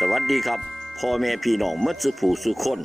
สวัสดีครับพ่อแม่พี่น้องมัตสุผูสุคน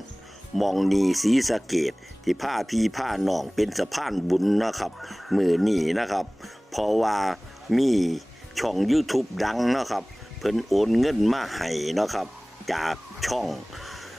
มองนีสีสะเกตที่ผ้าพี่ผ้าน้องเป็นสะพานบุญนะครับมือนี่นะครับ เพราะว่ามีช่อง YouTube ดังนะครับ เพิ่นโอนเงินมาให้นะครับ จากช่อง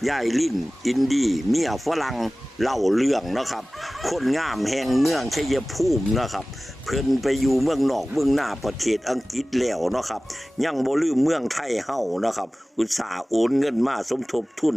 ย่ายลินอินดีเมียฝรั่งเล่าเรื่องนะครับคนงามแห่งเมืองชัยภูมินะครับ เพิ่นไปอยู่เมืองนอกเมืองหน้าประเทศอังกฤษแล้วนะครับ ยังบ่ลืมเมืองไทยเฮานะครับ อุตสาห์โอนเงินมาสมทบทุน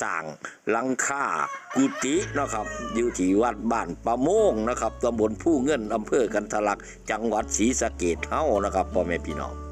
สร้างหลังคากุฏินะครับ อยู่ที่วัดบ้านประโมงนะครับตำบลผู้เงินอำเภอกันทะลักจังหวัดศรีสะเกษเฮานะครับพ่อแม่พี่น้อง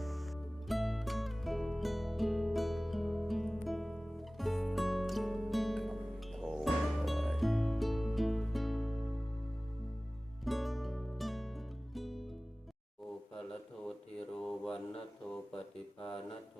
โทติโรวันนโทปฏิภาณโท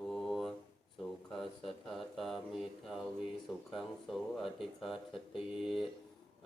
สุขัสสทธาตามิทาวีสุขังโสอติคาชติ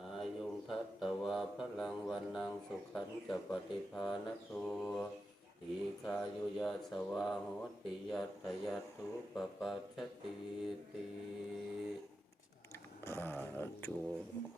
อายุงทัตตวาพลังวันนังสุขันจะปฏิภาณโททีคายุยาสวาโหติยัตถยัตถุปปัชติติขอ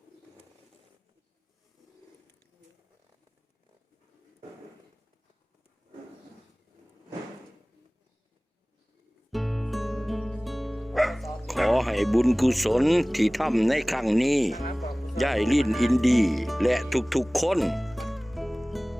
ให้บุญกุศลที่ทำในครั้งนี้ย่ายลิ้นอินดีและทุกๆคน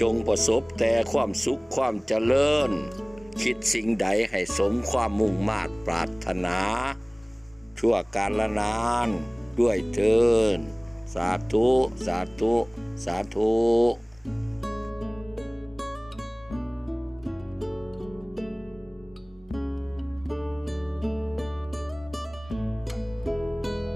จงประสบแต่ความสุขความเจริญ คิดสิ่งใดให้สมความมุ่งมาตรปรารถนา ชั่วการละนานด้วยเทินสาธุ สาธุ สาธุ